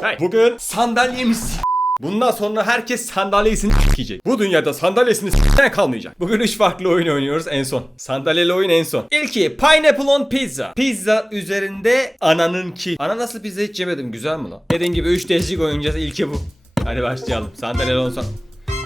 Hey, bugün sandalyemiz Bundan sonra herkes sandalyesini s**eyecek. Bu dünyada sandalyesini s**en kalmayacak. Bugün 3 farklı oyun oynuyoruz en son. Sandalyeli oyun en son. İlki Pineapple on Pizza. Pizza üzerinde ananınki. Ananas pizza hiç yemedim. Güzel mi lan? Dediğim gibi 3 değişik oynayacağız. İlki bu. Hadi başlayalım. Sandalyeli on son.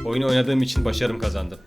Oyunu oynadığım için başarım kazandım.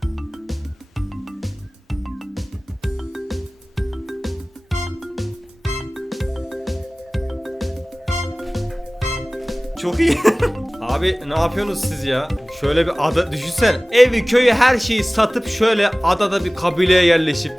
Çok iyi. Abi ne yapıyorsunuz siz ya? Şöyle bir ada düşünsen. Evi, köyü, her şeyi satıp şöyle adada bir kabileye yerleşip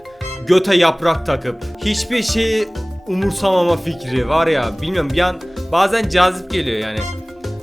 göte yaprak takıp hiçbir şeyi umursamama fikri var ya bilmiyorum bir an bazen cazip geliyor yani.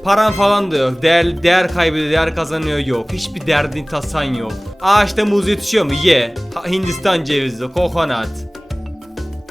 Paran falan da yok. Değer, değer kaybediyor, değer kazanıyor yok. Hiçbir derdin tasan yok. Ağaçta muz yetişiyor mu? Ye. Hindistan cevizi, kokonat.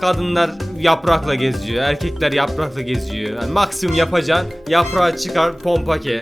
Kadınlar yaprakla geziyor, erkekler yaprakla geziyor. Yani maksimum yapacağın yaprağı çıkar pompa ke.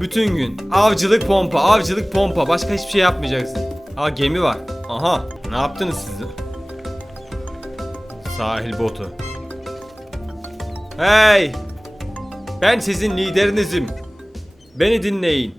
Bütün gün avcılık pompa, avcılık pompa. Başka hiçbir şey yapmayacaksın. Aa gemi var. Aha ne yaptınız siz? Sahil botu. Hey! Ben sizin liderinizim. Beni dinleyin.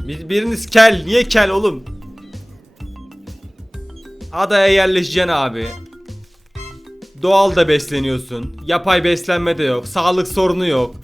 Bir- Biriniz kel. Niye kel oğlum? Adaya yerleşeceksin abi. Doğal da besleniyorsun. Yapay beslenme de yok. Sağlık sorunu yok.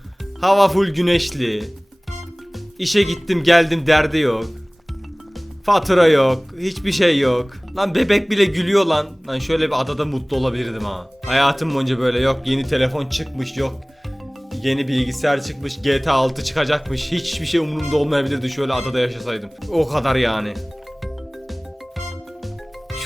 Hava full güneşli. İşe gittim geldim derdi yok. Fatura yok. Hiçbir şey yok. Lan bebek bile gülüyor lan. Lan şöyle bir adada mutlu olabilirdim ha. Hayatım boyunca böyle yok yeni telefon çıkmış yok. Yeni bilgisayar çıkmış GTA 6 çıkacakmış. Hiçbir şey umurumda olmayabilirdi şöyle adada yaşasaydım. O kadar yani.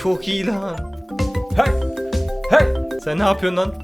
Çok iyi lan. Hey! Hey! Sen ne yapıyorsun lan?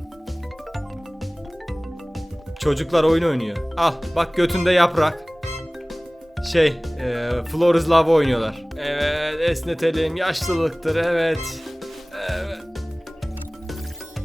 Çocuklar oyun oynuyor. Al bak götünde yaprak. Şey, e, Flores Love oynuyorlar. Evet, esnetelim. Yaşlılıktır, evet. Evet.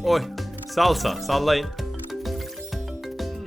Oy, salsa, sallayın.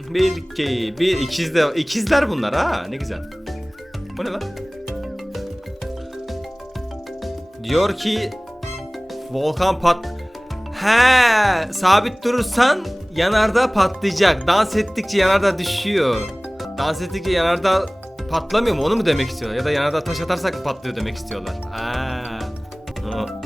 Bir, iki, bir ikizler, ikizler bunlar ha, ne güzel. Bu ne lan? Diyor ki volkan pat He, sabit durursan yanardağ patlayacak. Dans ettikçe yanardağ düşüyor. Dans ettikçe yanardağ patlamıyor mu? Onu mu demek istiyorlar? Ya da yanardağ taş atarsak patlıyor demek istiyorlar. Ha.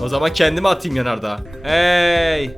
O, zaman kendime atayım yanardağ. Hey.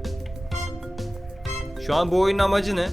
Şu an bu oyunun amacı ne?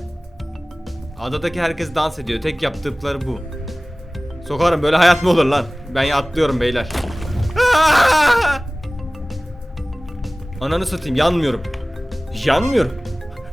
Adadaki herkes dans ediyor. Tek yaptıkları bu. Sokarım böyle hayat mı olur lan? Ben atlıyorum beyler. Ananı satayım yanmıyorum. Yanmıyorum.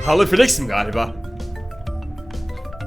Halı flexim galiba.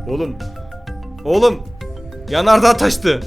Oğlum. Oğlum. Yanardağ taştı.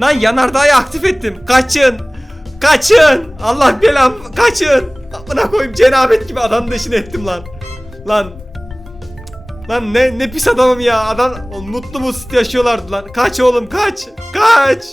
Lan yanardağı aktif ettim. Kaçın. Kaçın. Allah belam. Kaçın. Amına koyayım cenabet gibi adam dışını ettim lan. Lan. Lan ne ne pis adamım ya. Adam mutlu mutsuz yaşıyorlardı lan. Kaç oğlum kaç. Kaç.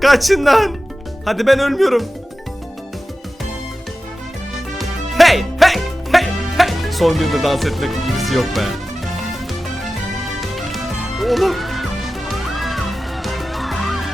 Kaçın lan. Hadi ben ölmüyorum. Hey hey hey hey. Son günde dans etmek gibisi yok be. Oğlum.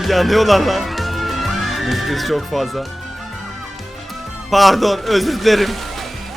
Yanıyorlar lan. Müzikası çok fazla. Pardon özür dilerim.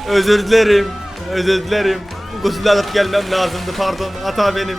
Özür dilerim. Özür dilerim. Gusül alıp gelmem lazımdı pardon. Hata benim.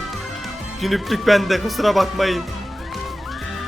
Cünüplük bende kusura bakmayın.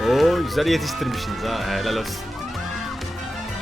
Oo güzel yetiştirmişsiniz ha helal olsun.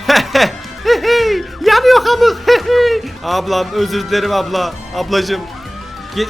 Yanıyor hamur. Ablam özür dilerim abla. Ablacım.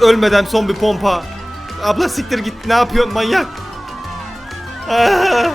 Ölmeden son bir pompa. Abla siktir git ne yapıyorsun manyak.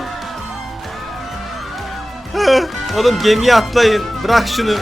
Oğlum gemiye atlayın. Bırak şunu. Ha,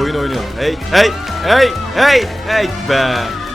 oyun oynuyor. Hey hey hey hey hey be.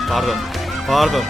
Pardon. Pardon.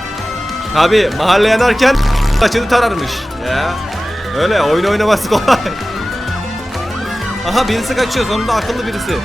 Abi mahalle yanarken saçını tararmış. Ya. Öyle oyun oynaması kolay. Aha birisi kaçıyor sonunda akıllı birisi.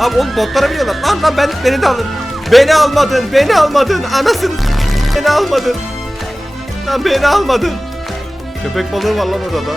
Abi oğlum botlara biniyorlar. Lan lan ben, beni de alın. Beni almadın, beni almadın. Anasını beni almadın. Lan beni almadın. Köpek balığı var lan orada da.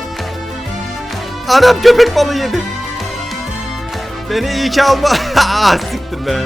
Anam köpek balığı yedi. Beni iyi ki alma. ah siktir be.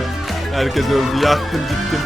Herkes öldü. Yaktım gittim.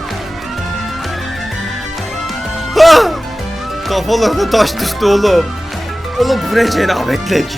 Ah! Kafalarına taş düştü oğlum. Oğlum bu ne cenabetlik.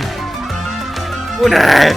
Bu ne?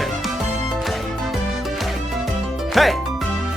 Hey!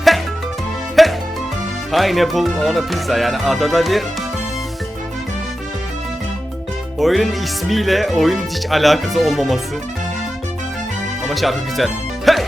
Hey! Hey! Pineapple on a pizza yani adada bir oyunun ismiyle oyunun hiç alakası olmaması. Ama şarkı güzel. Hey!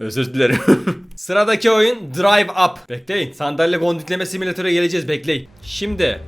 Özür dilerim. Sıradaki oyun Drive Up. Bekleyin. Sandalye gondikleme simülatöre geleceğiz. Bekleyin. Şimdi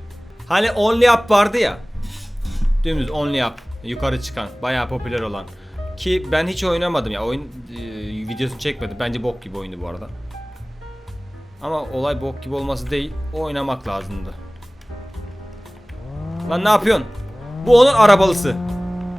hani Only Up vardı ya. Dümdüz Only Up. Yukarı çıkan. Bayağı popüler olan. Ki ben hiç oynamadım ya. Oyun e, videosunu çekmedim. Bence bok gibi oyundu bu arada. Ama olay bok gibi olması değil. Oynamak lazımdı. Lan ne yapıyorsun? Bu onun arabalısı.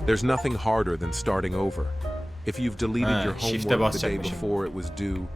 There's nothing harder than starting over. If you've deleted Ha, your shift'e homework the day before it was due,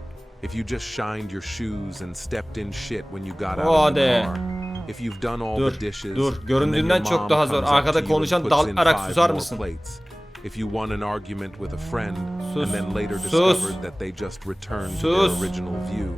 if you just shined your shoes and stepped in shit when you got out of the car, if you've done all Dur, the dishes, dur. Göründüğünden your çok daha zor. Arkada konuşan dal- arak susar mısın? plates. If you won an argument with a friend Sus. and then later Sus. discovered that they just returned to Sus. their original view,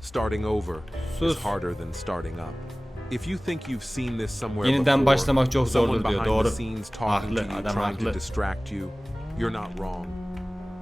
starting over Sus. is harder than starting up. If you think you've seen this somewhere Yeniden before, başlamak çok zordur diyor, doğru. Haklı, adam haklı. to distract you, you're not wrong.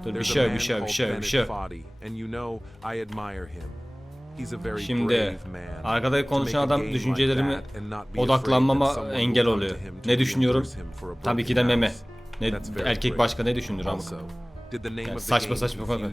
Dur bir şey bir man şey bir şey bir şey. And you know I admire him. He's a very Şimdi arkadaki konuşan adam düşüncelerimi odaklanmama engel oluyor. Ne düşünüyorum? Tabii ki de meme. Ne erkek başka ne düşünür ama? Yani saçma saçma konu.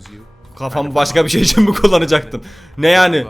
Kafamı başka bir şey için mi kullanacaktım? Ne yani?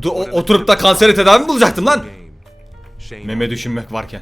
Du- oturup da kanseri tedavi mi bulacaktım lan? Meme düşünmek varken.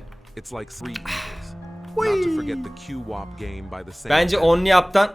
Bence man. Only Up'tan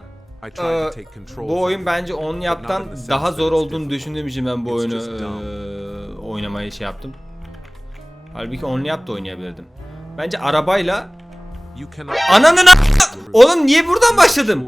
I tried Ee, bu oyun bence Only But Up'tan not in the sense daha zor olduğunu düşündüğüm için ben bu oyunu eee, oynamayı şey yaptım. Halbuki Only Up da oynayabilirdim. Bence arabayla Ananın Oğlum niye buradan başladım?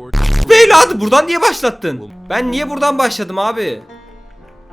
Evladı buradan niye başlattın? Ben niye buradan başladım abi?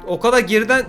O kadar geriden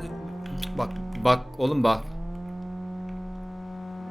Bak bak oğlum bak.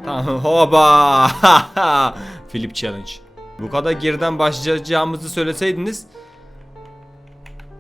Tamam hoba. Flip challenge. Bu kadar geriden başlayacağımızı söyleseydiniz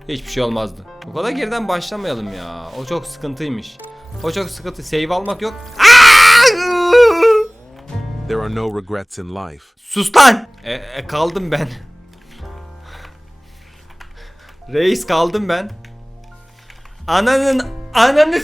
hiçbir şey olmazdı. Bu kadar geriden başlamayalım ya. O çok sıkıntıymış. O çok sıkıntı. Save almak yok. There are no regrets in life. Sus lan! E, e, kaldım ben. Reis kaldım ben. Ananın ananı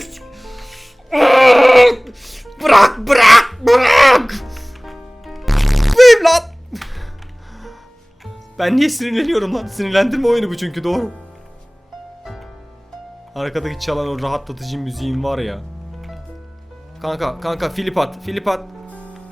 Bırak bırak bırak! Bu evlat! Ben niye sinirleniyorum lan? Sinirlendirme oyunu bu çünkü doğru. Arkadaki çalan o rahatlatıcı müziğin var ya. Kanka kanka flip at flip at.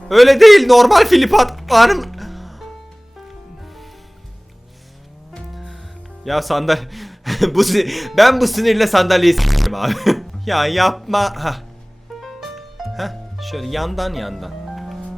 Öyle değil normal flip at. Arım. Ya sandal bu ben bu sinirle sandalyeyi s**tim abi. ya yapma. Ha. Şöyle yandan yandan.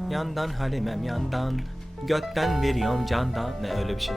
Yandan Halimem yandan. Götten veriyorum candan. Ne öyle bir şey.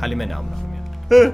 Halime ne amrahım ya.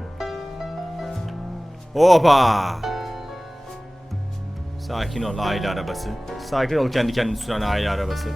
Hopa. Sakin ol aile arabası. Sakin ol kendi kendini süren aile arabası.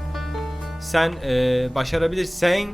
Sen eee başarabilirsen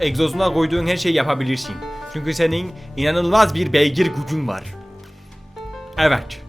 egzozuna koyduğun her şeyi yapabilirsin. Çünkü senin inanılmaz bir beygir gücün var. Evet.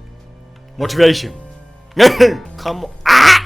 Motivation. On. Ah!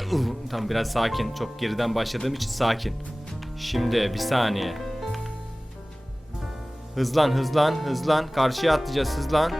Tamam biraz sakin. Çok geriden başladığım için sakin. Şimdi bir saniye. Hızlan hızlan hızlan. Karşıya atlayacağız hızlan.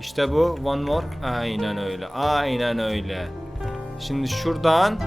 İşte bu. One more. Aynen öyle. Aynen öyle. Şimdi şuradan.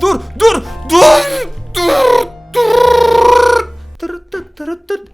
Dur, dur, dur,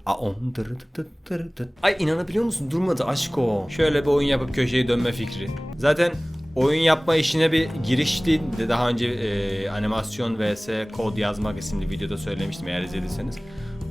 Aa, on tır tır tır tır. Ay inanabiliyor musun? Durmadı aşk o. Şöyle bir oyun yapıp köşeyi dönme fikri. Zaten oyun yapma işine bir girişti. De daha önce e, animasyon vs kod yazmak isimli videoda söylemiştim eğer izlediyseniz.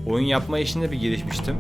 Oyun yapma işine bir girişmiştim.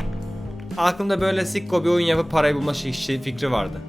Aklımda böyle sikko bir oyun yapıp parayı bulma şey, fikri vardı.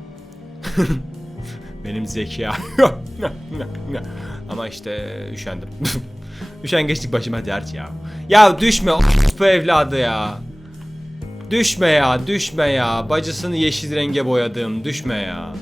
Benim zeka. Ama işte üşendim. Üşengeçlik başıma dert ya. Ya düşme bu evladı ya. Düşme ya, düşme ya. Bacısını yeşil renge boyadım. Düşme ya.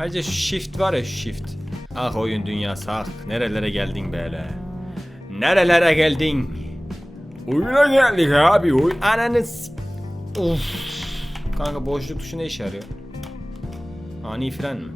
Ayrıca şu shift var ya şu shift. Ah oyun dünyası ah. Nerelere geldin böyle. Nerelere geldin. Oyuna geldik abi oyun. Ananı s- Uf. Kanka boşluk tuşu ne işe yarıyor? Ani fren mi?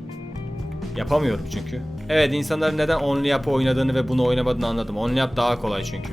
Yapamıyorum çünkü. Evet insanların neden Only Up'ı oynadığını ve bunu oynamadığını anladım. Only Up daha kolay çünkü.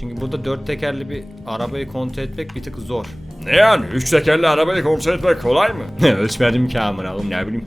Çünkü burada dört tekerli bir arabayı kontrol etmek bir tık zor. Ne yani? Üç tekerli arabayı kontrol etmek kolay mı? Ölçmedim ki amına oğlum ne bileyim.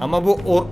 Ama bu or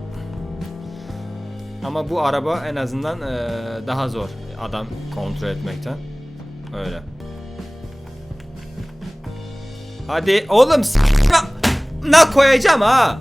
Ama bu araba en azından eee, daha zor adam kontrol etmekten. Öyle. Hadi oğlum na koyacağım ha.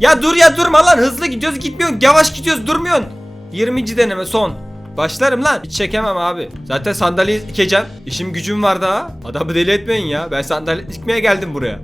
Ya dur ya durma lan hızlı gidiyoruz gitmiyorsun yavaş gidiyoruz durmuyorsun. 20. deneme son. Başlarım lan. Hiç çekemem abi. Zaten sandalyeyi dikeceğim. İşim gücüm var daha. Adamı deli etmeyin ya. Ben sandalye dikmeye geldim buraya.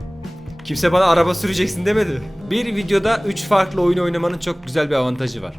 Kimse bana araba süreceksin demedi. Bir videoda 3 farklı oyun oynamanın çok güzel bir avantajı var.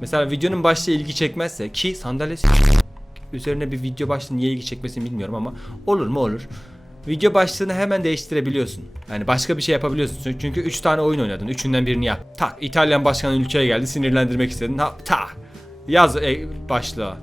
Mesela videonun başlığı ilgi çekmezse ki sandalyesi üzerine bir video başlığı niye ilgi çekmesini bilmiyorum ama olur mu olur. Video başlığını hemen değiştirebiliyorsun. Yani başka bir şey yapabiliyorsun. Çünkü 3 tane oyun oynadın. Üçünden birini yap. Tak İtalyan başkanı ülkeye geldi. Sinirlendirmek istedin. Ha, tak. Yaz e, başlığa.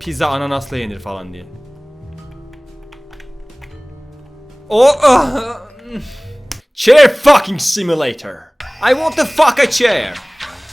Pizza ananasla yenir falan diye. O ah, Chair fucking simulator. I want the fuck a chair.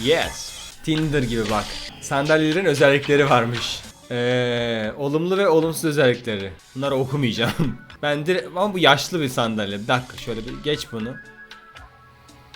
Yes. Tinder gibi bak. Sandalyelerin özellikleri varmış. Ee, olumlu ve olumsuz özellikleri. Bunları okumayacağım. ben direkt ama bu yaşlı bir sandalye. Bir dakika şöyle bir geç bunu.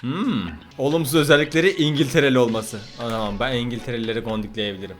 Hmm. Olumsuz özellikleri İngiltereli olması. Tamam ben İngilterelileri kondikleyebilirim.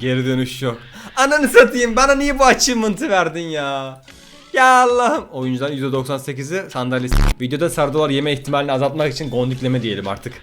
Geri dönüş yok. Ananı satayım bana niye bu achievement'ı verdin ya? Ya Allah'ım. Oyuncuların %98'i sandalyesi. Videoda sardolar yeme ihtimalini azaltmak için gondikleme diyelim artık.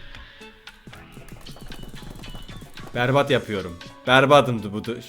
Berbat yapıyorum. Berbatımdı bu. düş.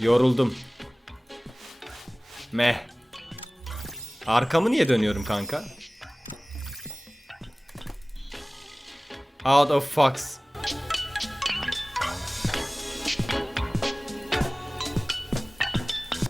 Yoruldum. Meh. Arkamı niye dönüyorum kanka? Out of fucks.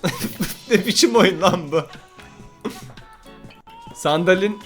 ne biçim oyun lan bu? Sandalin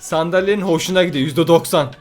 sandalyenin hoşuna gidiyor yüzde doksan.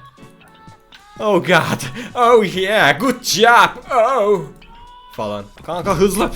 Oh god. Oh yeah. Good job. Oh. Falan. Kanka hızlı.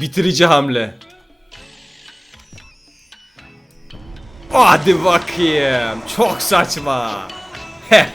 Bitirici hamle. Hadi bakayım. Çok saçma.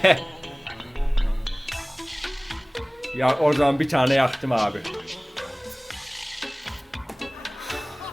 ya oradan bir tane yaktım abi.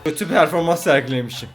Kötü performans sergilemişim.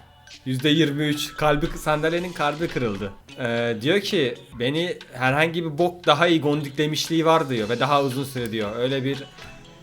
%23 kalbi sandalyenin kalbi kırıldı. Ee, diyor ki beni herhangi bir bok daha iyi gondiklemişliği var diyor ve daha uzun süre diyor. Öyle bir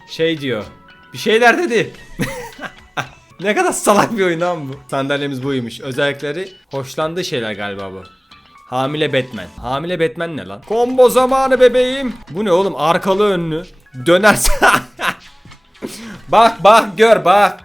şey diyor. Bir şeyler dedi. ne kadar salak bir oyun lan bu. Sandalyemiz buymuş. Özellikleri hoşlandığı şeyler galiba bu. Hamile Batman. Hamile Batman ne lan? Combo zamanı bebeğim. Bu ne oğlum? Arkalı önlü. Dönersen. bak bak gör bak.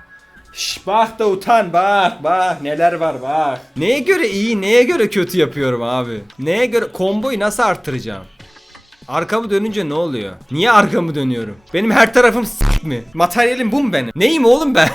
Şş, bak da utan bak bak neler var bak. Neye göre iyi neye göre kötü yapıyorum abi? Neye göre komboyu nasıl arttıracağım? Arkamı dönünce ne oluyor? Niye arkamı dönüyorum? Benim her tarafım s**k mi? Materyalim bu mu benim? Neyim oğlum ben?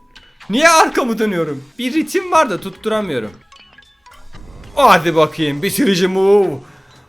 Niye arkamı dönüyorum? Bir ritim var da tutturamıyorum. Hadi bakayım bitirici move.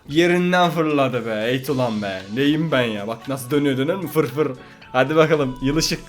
Yerinden fırladı be. Eğit ulan be. Neyim ben ya? Bak nasıl dönüyor döner mi? Fır fır. Hadi bakalım. Yılışık.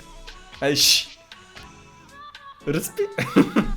Ay şş. Rıspi.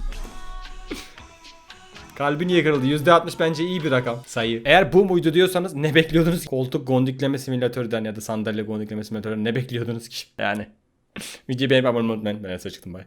Kalbi niye kırıldı? %60 bence iyi bir rakam sayı. Eğer bu muydu diyorsanız ne bekliyordunuz? Koltuk gondikleme simülatöründen ya da sandalye gondikleme simülatöründen ne bekliyordunuz ki? Yani. Videoyu beğenmeyi abone olmayı unutmayın. Ben Enes çıktım bay.